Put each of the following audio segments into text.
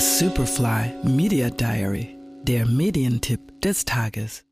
Superfly Media Diary, der Medientipp des Tages.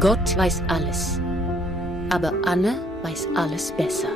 Gott weiß alles, aber Anne weiß alles besser.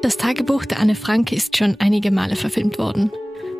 Das Tagebuch der Anne Frank ist schon einige Male verfilmt worden.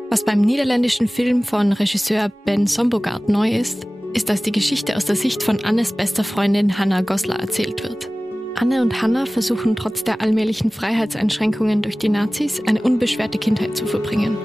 Was beim niederländischen Film von Regisseur Ben Sombogaard neu ist, ist, dass die Geschichte aus der Sicht von Annes bester Freundin Hannah Goslar erzählt wird. Anne und Hannah versuchen trotz der allmählichen Freiheitseinschränkungen durch die Nazis eine unbeschwerte Kindheit zu verbringen.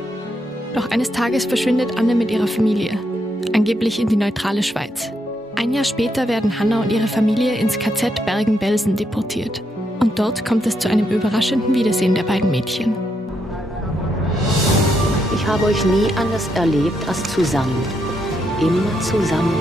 Doch eines Tages verschwindet Anne mit ihrer Familie, angeblich in die neutrale Schweiz. Ein Jahr später werden Hannah und ihre Familie ins KZ Bergen-Belsen deportiert. Und dort kommt es zu einem überraschenden Wiedersehen der beiden Mädchen. Ich habe euch nie anders erlebt als zusammen. Immer zusammen.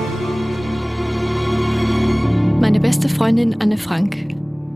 Meine beste Freundin Anne Frank.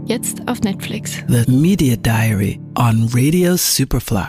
Jetzt auf Netflix. The Media Diary on Radio Superfly.